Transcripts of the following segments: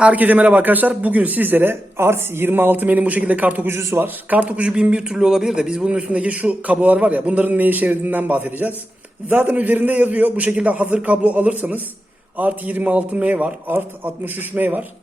Herkese merhaba arkadaşlar. Bugün sizlere Ars 26 menin bu şekilde kart okuyucusu var. Kart okuyucu bin bir türlü olabilir de biz bunun üstündeki şu kablolar var ya bunların ne işe yaradığından bahsedeceğiz. Zaten üzerinde yazıyor. Bu şekilde hazır kablo alırsanız Art 26M var, Art 63M var.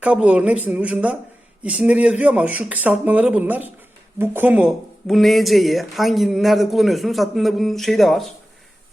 Kabloların hepsinin ucunda isimleri yazıyor ama şu kısaltmaları bunlar. Bu komu, bu NC'yi hangi nerede kullanıyorsunuz? Hatta bunun şeyi de var.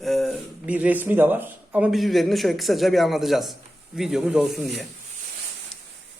Ee, bir resmi de var. Ama biz üzerinde şöyle kısaca bir anlatacağız. Videomuz olsun diye.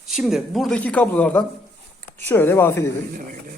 Şimdi buradaki kablolardan şöyle bahsedelim. Öyle.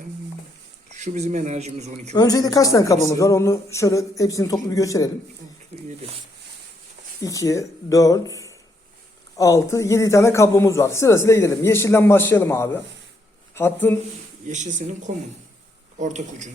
Şu bizim enerjimiz 12 Öncelikle kaç tane kablomuz var? Onu şöyle hepsini toplu bir gösterelim. 7. 2, 4, 6, 7 tane kablomuz var. Sırasıyla gidelim. Yeşilden başlayalım abi. Hattın Yeşil senin komun. Ortak ucun.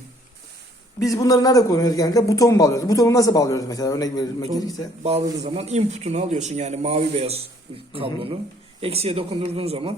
biz bunları nerede kullanıyoruz genellikle? Buton bağlıyoruz. Butonu nasıl bağlıyoruz mesela örnek verilmek gerekirse? Bağladığın zaman input'unu alıyorsun yani mavi beyaz kablonu. Eksiye dokundurduğun zaman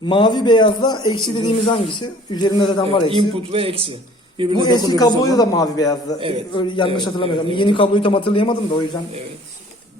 Mavi beyazla eksi dediğimiz hangisi? Üzerinde zaten var evet, eksi. input ve eksi. Birbirine Bu eski dokunduğun kabloyu da zaman- mavi beyazdı. Evet. Öyle yanlış Evet, hatırlamıyorum. evet, Yeni evet. kabloyu tam hatırlayamadım da o yüzden. Evet.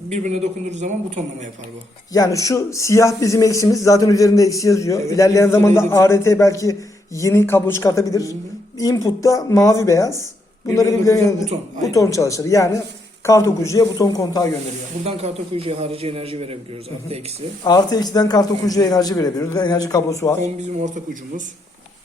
Birbirine dokunduğu zaman butonlama yapar bu. Yani şu siyah bizim eksimiz. Zaten üzerinde eksi yazıyor. Evet, İlerleyen input zamanda dediğimiz- ART belki yeni kablo çıkartabilir. Input'ta mavi beyaz. Bunları Birbirine birbirine dokunan buton, buton, aynen. çalışır. Yani kart okuyucuya buton kontağı gönderiyor. Buradan kart okuyucuya harici enerji verebiliyoruz. Artı eksi. Artı eksiden kart okuyucuya enerji verebiliyoruz. Enerji kablosu var. Kom bizim ortak ucumuz.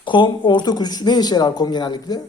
Kom orta uç. Ne işe yarar kom genellikle?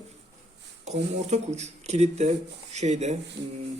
Kom ortak uç. Kilitte, şeyde, hmm,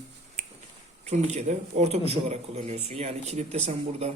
turnikede ortak uç olarak kullanıyorsun. Yani kilitte sen burada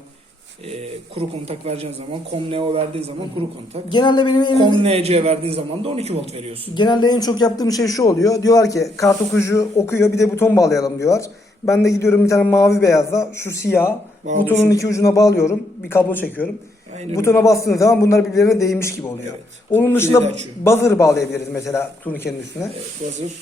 e, kuru kontak vereceğin zaman, kom neo verdiğin zaman kuru kontak. Genelde benim en, Kom nc verdiğin zaman da 12 volt veriyorsun. genelde en çok yaptığım şey şu oluyor. Diyorlar ki kart okuyucu okuyor bir de buton bağlayalım diyorlar. Ben de gidiyorum bir tane mavi beyazla şu siyah Bağlıyorsun. butonun iki ucuna bağlıyorum. Bir kablo çekiyorum. Aynen Butona öyle. bastığınız zaman bunlar birbirlerine değmiş gibi oluyor. Evet. Onun dışında buzzer bağlayabiliriz mesela turnikenin üstüne. Evet, buzzer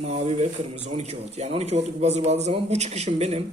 mavi ve kırmızı 12 volt. Yani 12 voltluk bir buzzer bağladığı zaman bu çıkışım benim.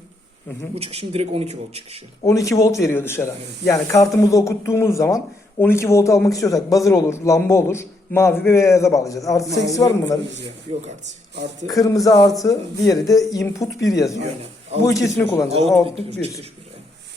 Bu çıkışım direkt 12 volt çıkışı. 12 volt veriyor dışarı. Yani kartımızı okuttuğumuz zaman 12 volt almak istiyorsak buzzer olur, lamba olur, mavi ve beyaza bağlayacağız. Artı eksi var mı Mavi bunların? Yok artı. Artı. Kırmızı artı, diğeri de input 1 yazıyor. Aynen. Bu ikisini kullanacağız. Output Output bir, 1. çıkış.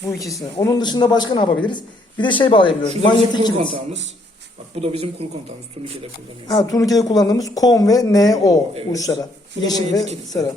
Bu ikisini. Onun dışında başka ne yapabiliriz? Bir de şey bağlayabiliyoruz. Şu da bizim Manyetik kuru kontağımız. Bak bu da bizim kuru kontağımız. Turnikede kullanıyoruz. Ha, turnikede kullandığımız COM ve NO Evet. da Yeşil ve sarı.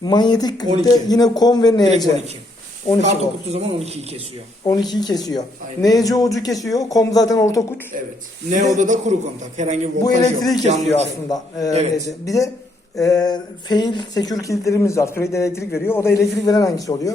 Manyetik 12. yine COM ve NC. 12. 12 Kart volt. okuttuğu zaman 12'yi kesiyor. 12'yi kesiyor. Aynen. NC ucu kesiyor. COM zaten ortak uç. Evet. Neo'da da kuru kontak. Herhangi bir voltaj Bu yok. elektriği Yanlış kesiyor yok. aslında. Ee, Evet. NC. Bir de e, fail secure kilitlerimiz var. Sürekli elektrik veriyor. O da elektrik veren hangisi oluyor?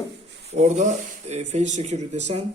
Orada e, Face Security desen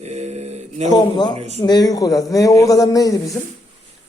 e, Neo kullanıyorsun. NEO'yu kullanıyoruz. NEO orada da neydi bizim?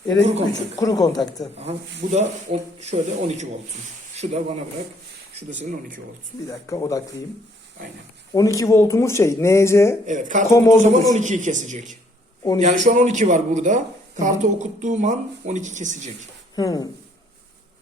Elektrik Kuru kontak. kuru kontaktı. Aha, bu da o, şöyle 12 voltun. Şu da bana bırak. Şu da senin 12 volt. Bir dakika odaklayayım. Aynen. 12 voltumuz şey NC. Evet. Kart Com okuttuğu zaman oldu. 12'yi kesecek. 12. Yani şu an 12 var burada. Kartı okuttuğum an 12 kesecek. Hmm.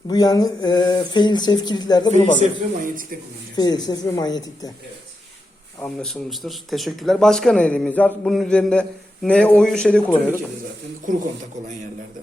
Bu yani e, fail safe kilitlerde Fail safe ve manyetikte kullanacağız. Fail safe ve manyetikte. Evet. Anlaşılmıştır. Teşekkürler. Başka ne elimiz var? Bunun üzerinde NO'yu şeyde kullanıyoruz. Türkiye'de zaten kuru kontak olan yerlerde.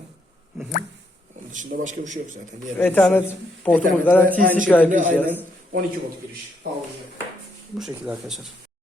Onun dışında başka bir şey yok zaten. Diğer Ethernet portumuz zaten aynı TCP/IP şekilde aynen 12 volt giriş. Power jack. Bu şekilde arkadaşlar.